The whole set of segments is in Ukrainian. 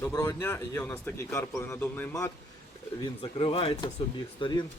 Доброго дня! Є у нас такий карповий надувний мат. Він закривається з обох сторін.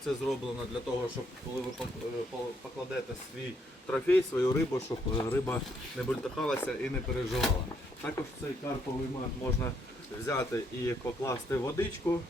Це зроблено для того, щоб коли ви е, по- покладете свій трофей, свою рибу, щоб е, риба не бультахалася і не переживала. Також цей карповий мат можна взяти і покласти водичку.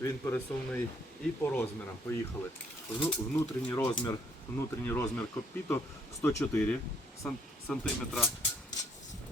Він пересувний і по розмірам. Поїхали. Внутрішній розмір, внутрішній розмір кокпіту 104 сан- сантиметра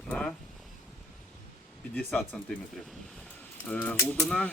на 50 сантиметрів. Е, Глибина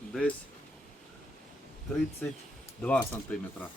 десь 32 сантиметра.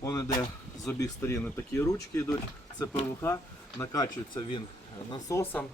Он іде з обох сторін такі ручки йдуть. Це ПВХ, накачується він насосом.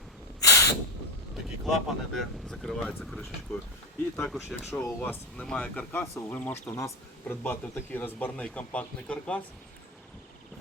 Такий клапан іде, закривається кришечкою. І також, якщо у вас немає каркасу, ви можете у нас придбати такий розбарний компактний каркас.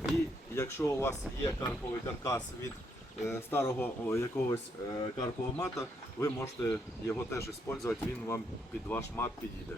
І якщо у вас є карповий каркас від старого якогось е, карпового мата, ви можете його теж використовувати, він вам під ваш мат підійде.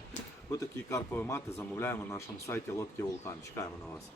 Ось такі карпові мати замовляємо на нашому сайті Лодки Вулкан. Чекаємо на вас.